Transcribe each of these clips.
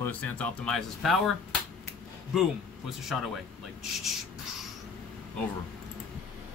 Close stance optimizes power. Boom, puts the shot away. Like, over.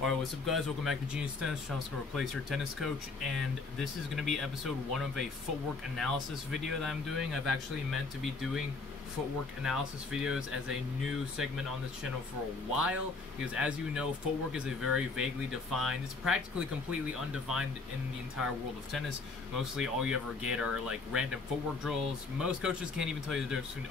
Alright, what's up guys? Welcome back to Genius Tennis. Sean's going to replace your tennis coach, and this is going to be episode one of a footwork analysis video that I'm doing. I've actually meant to be doing footwork analysis videos as a new segment on this channel for a while because as you know footwork is a very vaguely defined it's practically completely undefined in the entire world of tennis. Mostly all you ever get are like random footwork drills. Most coaches can't even tell you the difference between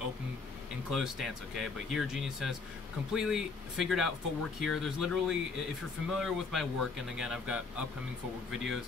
open and closed stance okay? But here genius tennis completely figured out footwork here. There's literally if you're familiar with my work and again i've got upcoming footwork videos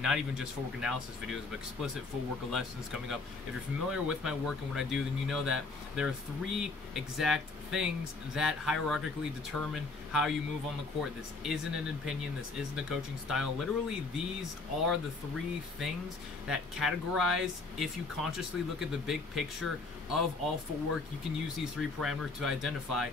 not even just footwork analysis videos, but explicit full footwork lessons coming up. If you're familiar with my work and what I do, then you know that there are three exact things that hierarchically determine how you move on the court. This isn't an opinion, this isn't a coaching style. Literally, these are the three things that categorize, if you consciously look at the big picture of all footwork, you can use these three parameters to identify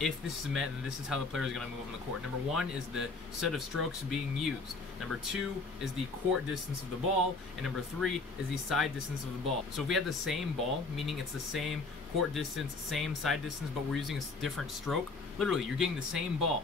if this is met, then this is how the player is going to move on the court. Number one is the set of strokes being used. Number two is the court distance of the ball. And number three is the side distance of the ball. So if we have the same ball, meaning it's the same court distance, same side distance, but we're using a different stroke, literally, you're getting the same ball.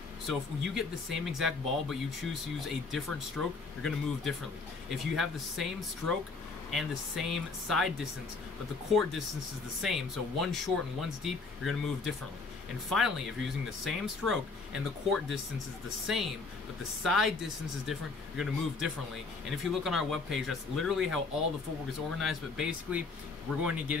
So if you get the same exact ball, but you choose to use a different stroke, you're going to move differently. If you have the same stroke and the same side distance, but the court distance is the same, so one's short and one's deep, you're going to move differently. And finally, if you're using the same stroke and the court distance is the same, but the side distance is different, you're going to move differently. And if you look on our webpage, that's literally how all the footwork is organized. But basically, we're going to get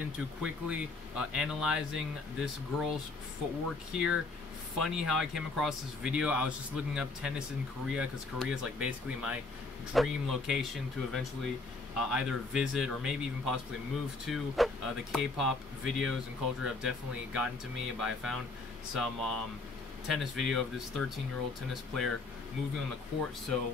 into quickly uh, analyzing this girl's footwork here. Funny how I came across this video. I was just looking up tennis in Korea because Korea is like basically my dream location to eventually uh, either visit or maybe even possibly move to. Uh, the K-pop videos and culture have definitely gotten to me, but I found some um, tennis video of this 13-year-old tennis player moving on the court. So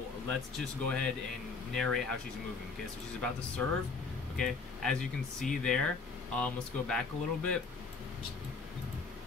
let's just go ahead and narrate how she's moving. Okay, so she's about to serve. Okay, as you can see there, um, let's go back a little bit.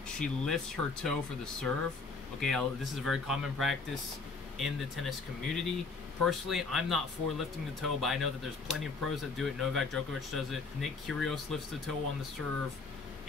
She lifts her toe for the serve. Okay, I'll, this is a very common practice in the tennis community. Personally, I'm not for lifting the toe, but I know that there's plenty of pros that do it. Novak Djokovic does it. Nick Kyrgios lifts the toe on the serve,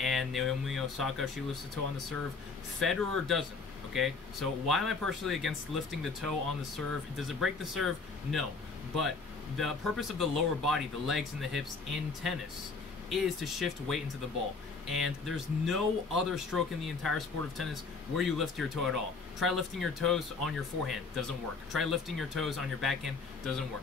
and Naomi Osaka she lifts the toe on the serve. Federer doesn't. Okay, so why am I personally against lifting the toe on the serve? Does it break the serve? No, but the purpose of the lower body, the legs and the hips in tennis, is to shift weight into the ball. And there's no other stroke in the entire sport of tennis where you lift your toe at all. Try lifting your toes on your forehand, doesn't work. Try lifting your toes on your backhand, doesn't work.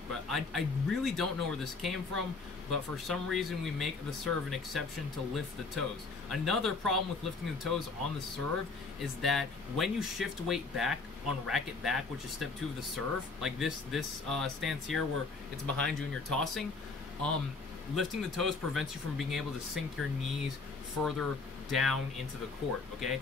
But I, I really don't know where this came from, but for some reason we make the serve an exception to lift the toes. Another problem with lifting the toes on the serve is that when you shift weight back on racket back, which is step two of the serve, like this this uh, stance here where it's behind you and you're tossing, um, lifting the toes prevents you from being able to sink your knees further down into the court, okay?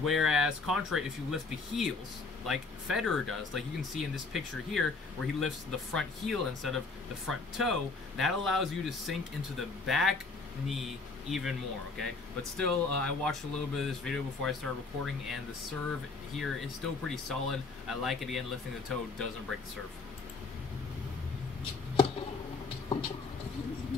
Whereas, contrary, if you lift the heels, like Federer does, like you can see in this picture here, where he lifts the front heel instead of the front toe, that allows you to sink into the back knee even more, okay? But still, uh, I watched a little bit of this video before I started recording, and the serve here is still pretty solid. I like it again, lifting the toe doesn't break the serve.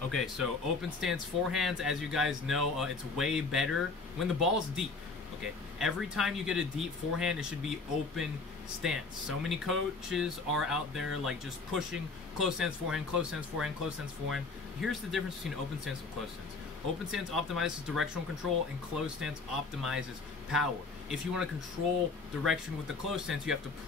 Okay, so open stance forehands, as you guys know, uh, it's way better when the ball's deep. Okay, every time you get a deep forehand, it should be open stance. So many coaches are out there like just pushing close stance forehand, close stance forehand, close stance forehand. Here's the difference between open stance and close stance. Open stance optimizes directional control and close stance optimizes power. If you want to control direction with the close stance, you have to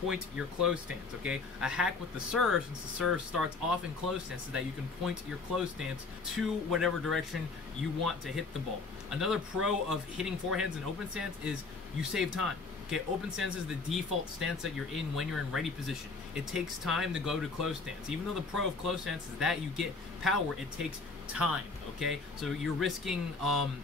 point your close stance, okay? A hack with the serve, since the serve starts off in close stance, so that you can point your close stance to whatever direction you want to hit the ball. Another pro of hitting forehands in open stance is you save time. Okay, open stance is the default stance that you're in when you're in ready position. It takes time to go to close stance. Even though the pro of close stance is that you get power, it takes time. Okay, so you're risking um,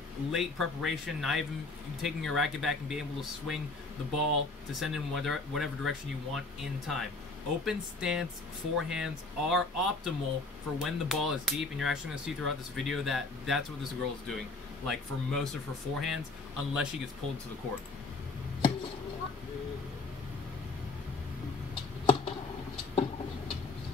late preparation, not even taking your racket back and being able to swing the ball to send in whatever direction you want in time. Open stance forehands are optimal for when the ball is deep, and you're actually going to see throughout this video that that's what this girl is doing. Like for most of her forehands, unless she gets pulled to the court.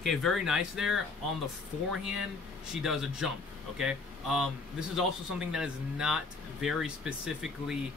Okay, very nice there. On the forehand, she does a jump. Okay, um, this is also something that is not very specifically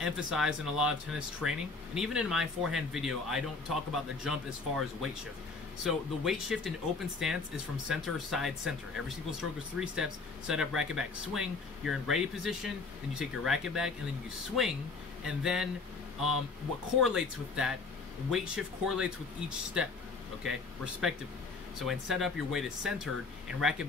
emphasized in a lot of tennis training. And even in my forehand video, I don't talk about the jump as far as weight shift. So the weight shift in open stance is from center, side, center. Every single stroke is three steps. Set up, racket back, swing. You're in ready position. Then you take your racket back, and then you swing. And then um, what correlates with that, weight shift correlates with each step, okay, respectively. So in setup, your weight is centered, and racket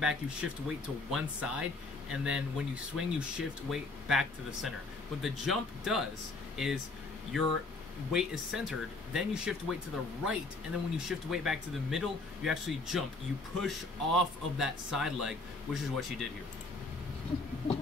back, you shift weight to one side, and then when you swing, you shift weight back to the center. What the jump does is your weight is centered, then you shift weight to the right, and then when you shift weight back to the middle, you actually jump. You push off of that side leg, which is what she did here.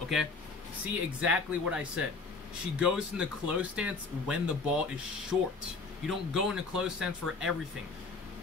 Okay? See exactly what I said. She goes in the close stance when the ball is short. You don't go into close stance for everything.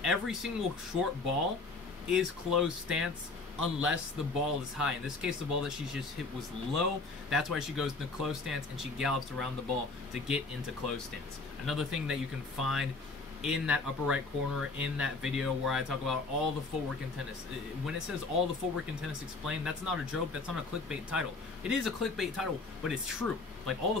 Every single short ball is closed stance unless the ball is high. In this case, the ball that she just hit was low. That's why she goes into close stance and she gallops around the ball to get into close stance. Another thing that you can find in that upper right corner in that video where I talk about all the footwork in tennis. Uh, when it says all the footwork in tennis explained, that's not a joke, that's not a clickbait title. It is a clickbait title, but it's true. Like all the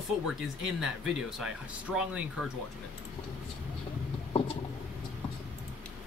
footwork is in that video, so I strongly encourage watching it.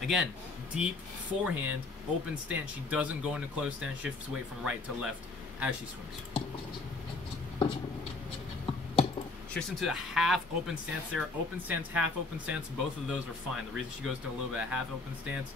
Again, deep forehand, open stance. She doesn't go into close stance, shifts weight from right to left as she swings. Shifts into a half open stance there. Open stance, half open stance, both of those are fine. The reason she goes to a little bit of half open stance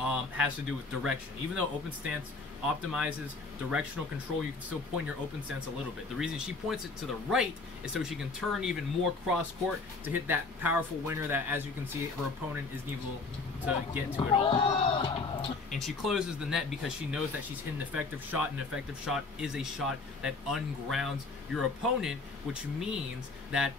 um, has to do with direction. Even though open stance optimizes directional control, you can still point your open stance a little bit. The reason she points it to the right is so she can turn even more cross court to hit that powerful winner that, as you can see, her opponent isn't able to get to it all. And she closes the net because she knows that she's hit an effective shot. An effective shot is a shot that ungrounds your opponent, which means that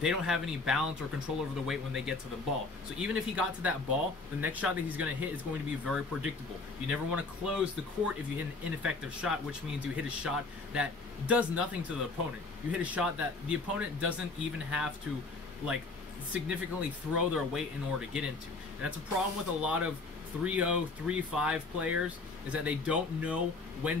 they don't have any balance or control over the weight when they get to the ball. So even if he got to that ball, the next shot that he's going to hit is going to be very predictable. You never want to close the court if you hit an ineffective shot, which means you hit a shot that does nothing to the opponent. You hit a shot that the opponent doesn't even have to like significantly throw their weight in order to get into. And that's a problem with a lot of 3-0, 3-5 players is that they don't know when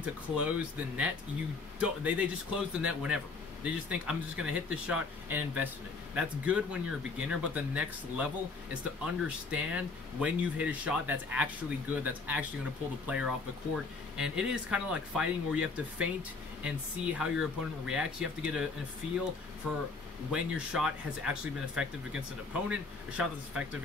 to close the net. You don't they, they just close the net whenever. They just think I'm just going to hit this shot and invest in it. That's good when you're a beginner, but the next level is to understand when you've hit a shot that's actually good, that's actually going to pull the player off the court. And it is kind of like fighting where you have to feint and see how your opponent reacts. You have to get a, a feel for when your shot has actually been effective against an opponent. A shot that's effective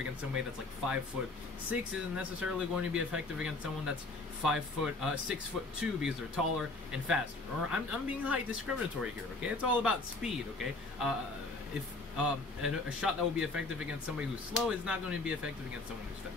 against somebody that's like five foot six isn't necessarily going to be effective against someone that's five foot uh, six foot two because they're taller and faster. Or I'm, I'm being height discriminatory here. Okay, it's all about speed. Okay, uh, if um, a, a shot that will be effective against somebody who's slow is not going to be effective against someone who's fast.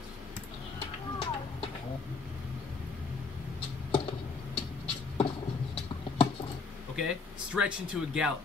Okay, stretch into a gallop.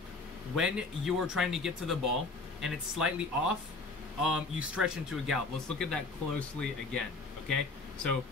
When you're trying to get to the ball and it's slightly off, um, you stretch into a gallop. Let's look at that closely again. Okay, so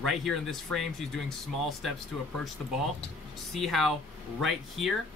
right here in this frame, she's doing small steps to approach the ball. See how right here,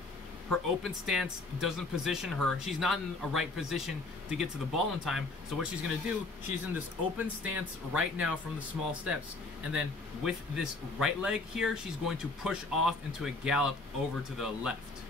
her open stance doesn't position her. She's not in a right position to get to the ball in time. So what she's gonna do, she's in this open stance right now from the small steps. And then with this right leg here, she's going to push off into a gallop over to the left.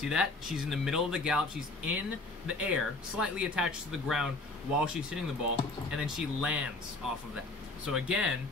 See that? She's in the middle of the gallop. She's in the air, slightly attached to the ground while she's hitting the ball, and then she lands off of that. So again,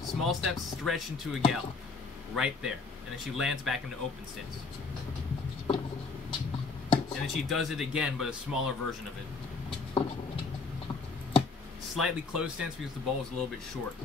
small steps stretch into a gallop, right there. And then she lands back into open stance. And then she does it again, but a smaller version of it. Slightly closed stance because the ball is a little bit short.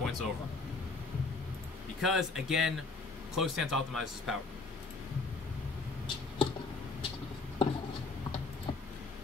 Points over. Because, again, close stance optimizes power.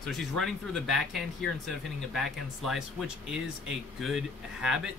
So she's running through the backhand here instead of hitting a backhand slice, which is a good habit.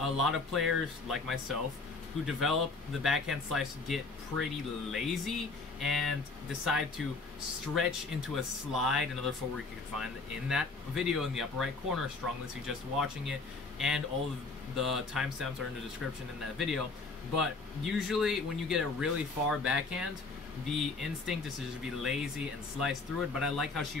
A lot of players, like myself, who develop the backhand slice get pretty lazy and decide to stretch into a slide. Another footwork you can find in that video in the upper right corner. Strongly suggest watching it, and all the timestamps are in the description in that video. But usually, when you get a really far backhand, the instinct is to just be lazy and slice through it, but I like how she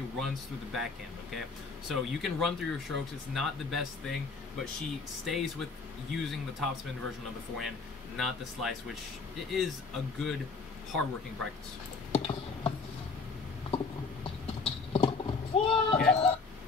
runs through the backhand, okay? So you can run through your strokes. It's not the best thing, but she stays with using the topspin version of the forehand, not the slice, which is a good, hardworking practice. Okay.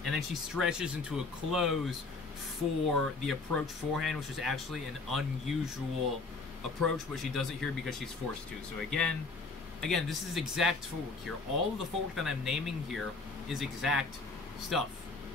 And then she stretches into a close for the approach forehand, which is actually an unusual approach, but she does it here because she's forced to. So again, again, this is exact footwork here. All of the footwork that I'm naming here is exact stuff.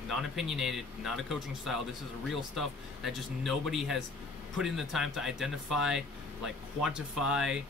Non-opinionated, not a coaching style. This is real stuff that just nobody has put in the time to identify, like quantify,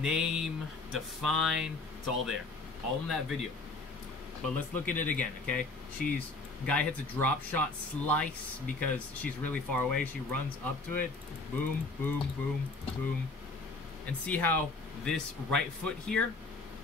name, define. It's all there. All in that video. But let's look at it again, okay? She's guy hits a drop shot slice because she's really far away. She runs up to it. Boom, boom, boom, boom. And see how this right foot here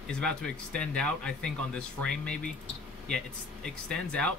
is about to extend out, I think on this frame maybe. Yeah, it extends out.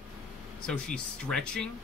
So she's stretching.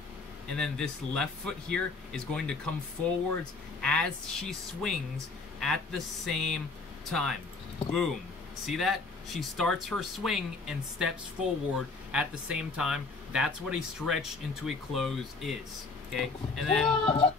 And then this left foot here is going to come forwards as she swings at the same time. Boom. See that? She starts her swing and steps forward at the same time. That's what a stretch into a close is. Okay, and then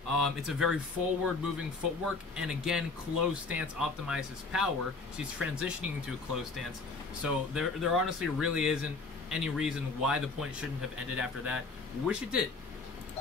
um, it's a very forward moving footwork, and again, close stance optimizes power. She's transitioning into a close stance, so there, there honestly really isn't any reason why the point shouldn't have ended after that. Wish it did.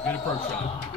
Good approach shot.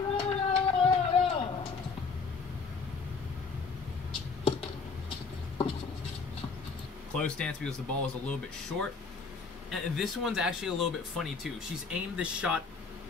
Close stance because the ball is a little bit short. And this one's actually a little bit funny too. She's aimed the shot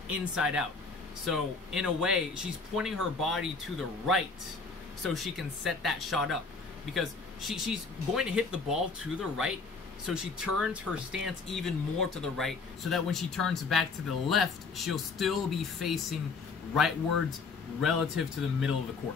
inside out. So in a way, she's pointing her body to the right so she can set that shot up. Because she, she's going to hit the ball to the right, so she turns her stance even more to the right so that when she turns back to the left, she'll still be facing rightwards relative to the middle of the court.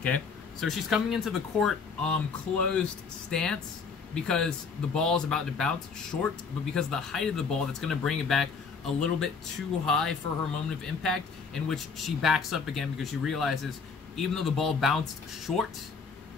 Okay? So she's coming into the court um, closed stance because the ball is about to bounce short, but because of the height of the ball, that's going to bring it back a little bit too high for her moment of impact, in which she backs up again because she realizes even though the ball bounced short,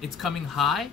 it's coming high,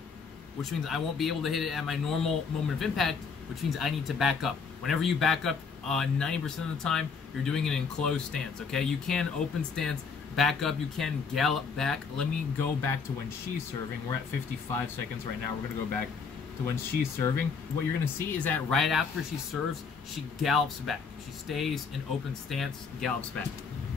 which means I won't be able to hit it at my normal moment of impact, which means I need to back up. Whenever you back up, 90% uh, of the time, you're doing it in closed stance, okay? You can open stance, back up, you can gallop back. Let me go back to when she's serving. We're at 55 seconds right now. We're going to go back to when she's serving. What you're going to see is that right after she serves, she gallops back. She stays in open stance, gallops back.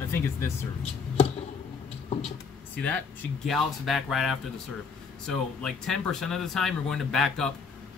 I think it's this serve. See that? She gallops back right after the serve. So like 10% of the time, you're going to back up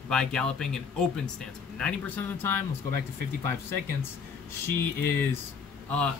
by galloping in open stance. 90% of the time, let's go back to 55 seconds, she is uh,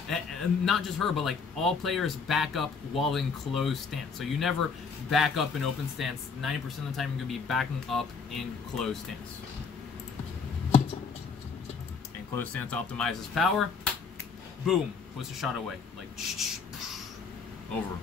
not just her, but like all players back up while in closed stance. So you never back up in open stance. 90% of the time, you're going to be backing up in closed stance. And closed stance optimizes power. Boom, puts the shot away. Like, over.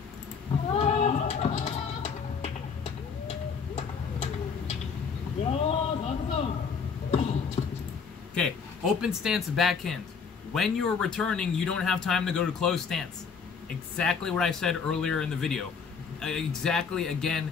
Okay, open stance backhand. When you're returning, you don't have time to go to closed stance. Exactly what I said earlier in the video. Uh, exactly, again,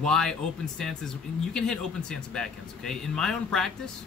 why open stance is... You can hit open stance backhands, okay? In my own practice,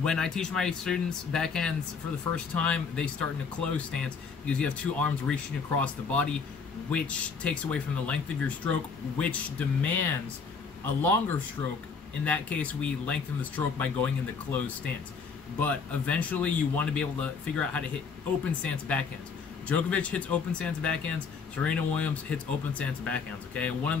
when I teach my students backhands for the first time, they start in a closed stance because you have two arms reaching across the body, which takes away from the length of your stroke, which demands a longer stroke. In that case, we lengthen the stroke by going in the closed stance but eventually you want to be able to figure out how to hit open stance backhands. Djokovic hits open stance backhands. Serena Williams hits open stance backhands. Okay, one of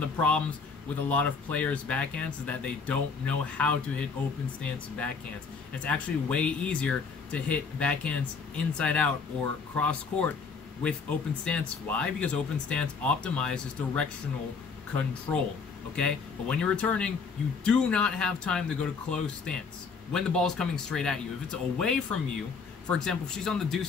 the problems with a lot of players' backhands is that they don't know how to hit open stance backhands. It's actually way easier to hit backhands inside out or cross court with open stance. Why? Because open stance optimizes directional control. Okay, but when you're returning, you do not have time to go to close stance when the ball's coming straight at you. If it's away from you, for example, if she's on the deuce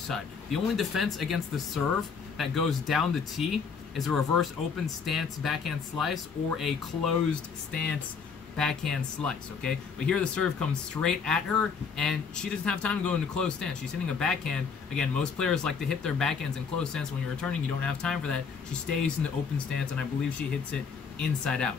side, the only defense against the serve that goes down the T is a reverse open stance backhand slice or a closed stance backhand slice, okay? But here the serve comes straight at her, and she doesn't have time to go into close stance. She's hitting a backhand. Again, most players like to hit their backhands in close stance when you're returning. You don't have time for that. She stays in the open stance, and I believe she hits it inside out.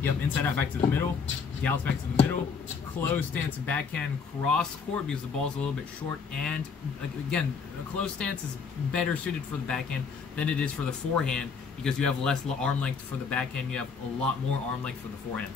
Yep, inside out back to the middle. Gallops back to the middle. Close stance backhand cross court because the ball's a little bit short. And again, a close stance is better suited for the backhand than it is for the forehand because you have less arm length for the backhand. You have a lot more arm length for the forehand.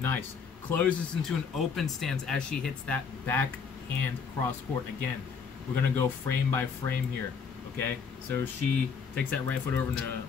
Nice. Closes into an open stance as she hits that backhand cross court. Again, we're going to go frame by frame here. Okay? So she takes that right foot over into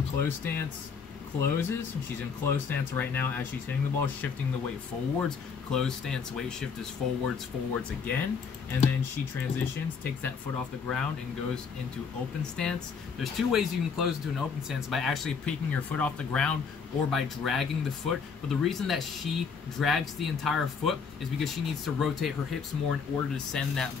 close stance, closes. She's in close stance right now as she's hitting the ball, shifting the weight forwards. Close stance, weight shift is forwards, forwards again. And then she transitions, takes that foot off the ground, and goes into open stance. There's two ways you can close into an open stance by actually picking your foot off the ground or by dragging the foot. But the reason that she drags the entire foot is because she needs to rotate her hips more in order to send that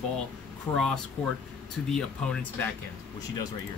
ball cross court to the opponent's backhand, which she does right here.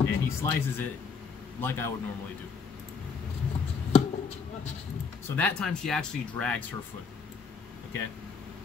And he slices it like I would normally do. So that time she actually drags her foot. Okay?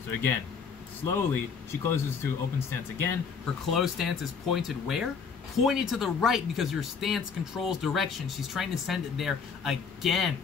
So again, slowly, she closes to open stance again. Her closed stance is pointed where? Pointed to the right because your stance controls direction. She's trying to send it there again.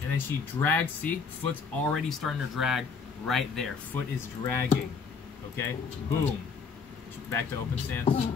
And then she drags, see? Foot's already starting to drag right there. Foot is dragging. Okay? Boom. Back to open stance.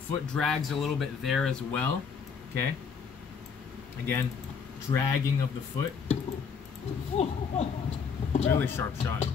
Foot drags a little bit there as well. Okay? Again, dragging of the foot. Really sharp shot.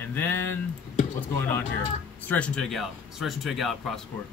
And then, what's going on here? Stretch into a gallop. Stretch into a gallop cross court.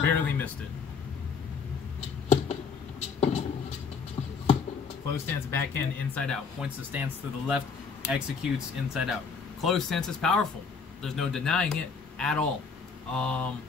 Barely missed it. Close stance backhand inside out. Points the stance to the left, executes inside out. Close stance is powerful. There's no denying it at all. Um,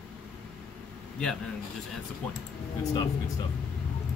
yeah, and just that's the point. Good stuff. Good stuff.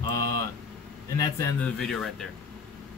Uh, and that's the end of the video right there.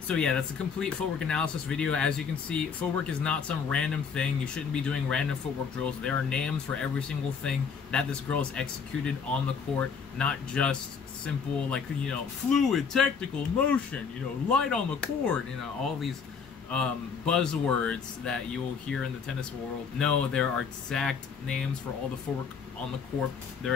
So yeah, that's a complete footwork analysis video. As you can see, footwork is not some random thing. You shouldn't be doing random footwork drills. There are names for every single thing that this girl has executed on the court, not just simple like you know fluid technical motion. You know, light on the court. You know, all these um, buzzwords that you will hear in the tennis world. No, there are exact names for all the footwork on the court. their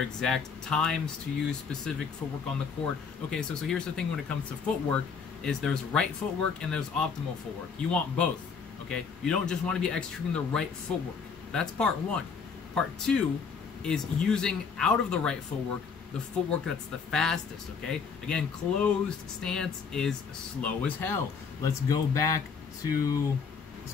exact times to use specific footwork on the court. Okay, so, so here's the thing when it comes to footwork is there's right footwork and there's optimal footwork. You want both, okay? You don't just want to be executing the right footwork. That's part one. Part two is using out of the right footwork the footwork that's the fastest, okay? Again, closed stance is slow as hell. Let's go back to let's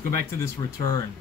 go back to this return,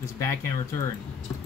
this backhand return.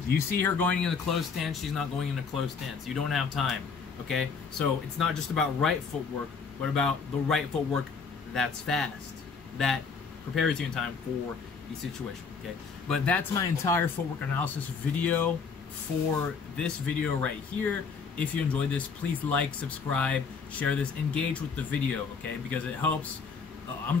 You see her going into close stance. She's not going into close stance. You don't have time. Okay, so it's not just about right footwork, but about the right footwork that's fast, that prepares you in time for the situation. Okay, but that's my entire footwork analysis video for this video right here. If you enjoyed this, please like, subscribe, share this, engage with the video, okay? Because it helps uh, I'm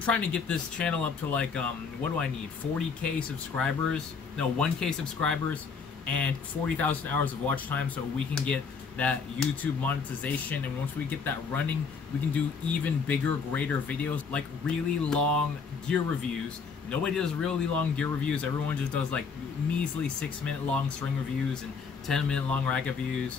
trying to get this channel up to like um, what do I need? 40k subscribers? No, 1k subscribers and 40,000 hours of watch time, so we can get that YouTube monetization. And once we get that running, we can do even bigger, greater videos like really long gear reviews. Nobody does really long gear reviews. Everyone just does like measly six minute long string reviews and 10 minute long racket reviews.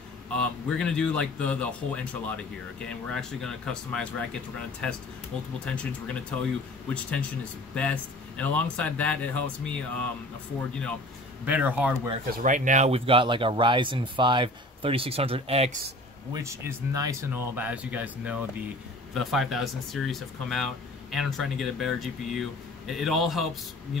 Um, we're gonna do like the the whole enchilada here, okay? And we're actually gonna customize rackets. We're gonna test multiple tensions. We're gonna tell you which tension is best. And alongside that, it helps me um, afford, you know, better hardware because right now we've got like a Ryzen 5 3600X, which is nice and all, but as you guys know, the the 5000 series have come out, and I'm trying to get a better GPU. It, it all helps, you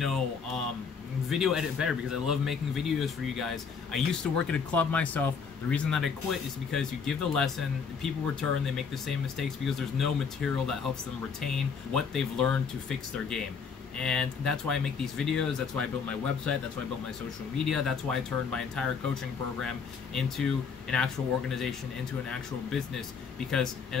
know, um, video edit better because I love making videos for you guys. I used to work at a club myself. The reason that I quit is because you give the lesson, people return, they make the same mistakes because there's no material that helps them retain what they've learned to fix their game. And that's why I make these videos. That's why I built my website. That's why I built my social media. That's why I turned my entire coaching program into an actual organization, into an actual business. Because an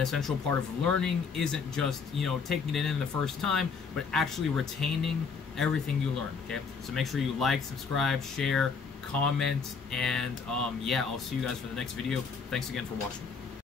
essential part of learning isn't just, you know, taking it in the first time, but actually retaining everything you learn. Okay, so make sure you like, subscribe, share, comment, and um, yeah, I'll see you guys for the next video. Thanks again for watching.